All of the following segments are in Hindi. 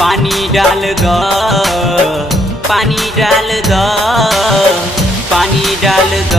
डाल द। पानी डाल द। पानी डाल द।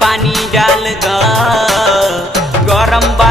पानी डाल द। गरम बा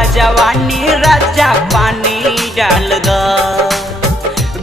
राजा पानी डाल द।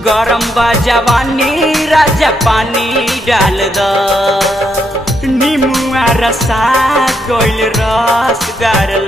गरम बा राजा पानी डाल द। निमुआ रसा गइल रस गारल।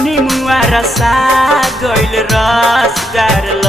निमुआ रसा गइल रस गारल।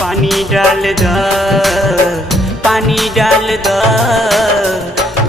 पानी डाल द, पानी डाल द।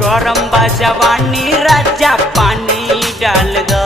गरम बा जवानी राजा पानी डाल द।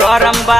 गरम बा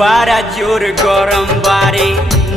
बारा ज़ोर गरम बारे।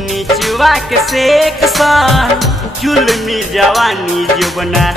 निचवा के सेक सन जुलमी जवानी जुबना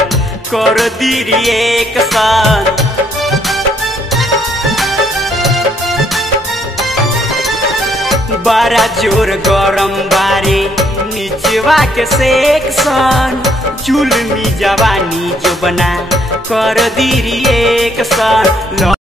कर दीरी एक सन बारा ज़ोर गरम बारे। निचवा के सेक सन जुलमी जवानी जुबना कर दीरी एक सन